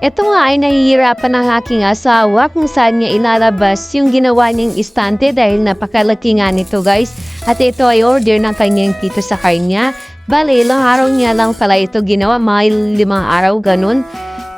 Ito nga ay nahihirapan ng aking asawa kung saan niya ilalabas yung ginawa niyang istante dahil napakalaki nga nito guys. At ito ay order ng kanyang tito sa kanya. Bale, ilang araw niya lang pala ito ginawa, mga limang araw ganun.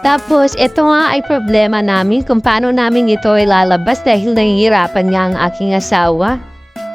Tapos, ito nga ay problema namin kung paano namin ito ilalabas dahil nahihirapan nga ang aking asawa.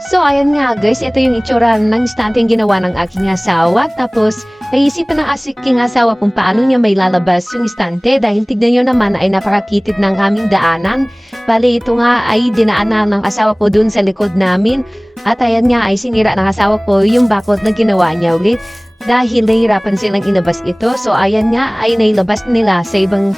So, ayan nga guys, ito yung itsura ng istante yung ginawa ng aking asawa. Tapos, naisipan ng aking asawa kung paano niya may lalabas yung istante dahil tignan nyo naman ay napakakitid ng aming daanan. Bale, ito nga ay dinaanan ng asawa ko dun sa likod namin. At ayan nga ay sinira ng asawa ko yung bakod na ginawa niya ulit. Dahil nahirapan silang ilabas ito. So, ayan nga ay nailabas nila sa ibang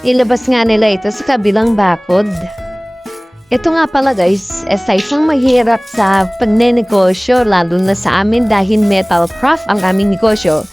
ilabas nga nila ito sa kabilang bakod. Ito nga pala guys, isa isang mahirap sa pagnenegosyo lalo na sa amin dahil metal craft ang aming negosyo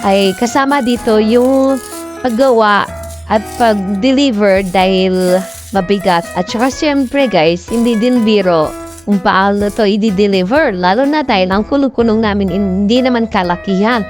ay kasama dito yung paggawa at pag-deliver dahil mabigat. At saka syempre guys, hindi din biro kung paano to i-deliver lalo na dahil ang kulong-kulong namin hindi naman kalakihan.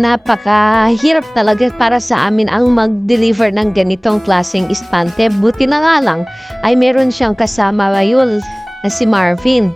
Napakahirap talaga para sa amin ang mag-deliver ng ganitong klaseng istante. Buti na nga lang ay meron siyang kasama ngayon na si Marvin.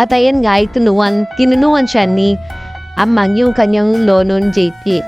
At ayan nga, ay tinuwan, tinunuan siya ni Amang yung kanyang lonon JP.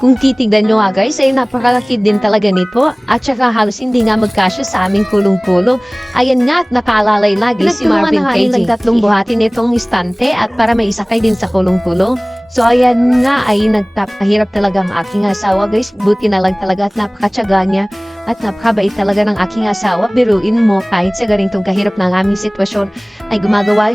Kung titignan nyo nga guys, ay napakalaki din talaga nito. At saka halos hindi nga magkasya sa aming kulong-kulong. Ayan nga at nakalalay lagi si Marvin kay ng tatlong buhati nitong istante at para may isakay din sa kulong-kulong. So ayan nga ay nagtapahirap talaga ang aking asawa guys. Buti na lang talaga at napakatsaga niya at napakabait talaga ng aking asawa. Biruin mo kahit sa ganitong kahirap ng aming sitwasyon ay gumagawa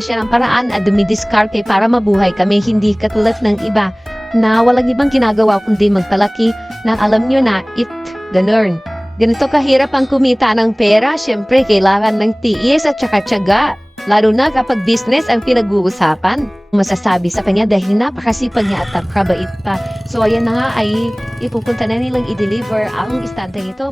siya ng paraan at dumidiskarte para mabuhay kami hindi katulad ng iba na walang ibang ginagawa kundi magpalaki na alam nyo na it ganun. Ganito kahirap ang kumita ng pera, syempre kailangan ng tiis at saka tiyaga. Lalo na kapag business ang pinag-uusapan. Masasabi sa kanya dahil napakasipag niya at napakabait pa. So ayan na nga ay ipupunta na nilang i-deliver ang istante nito.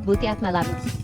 Buti at malapit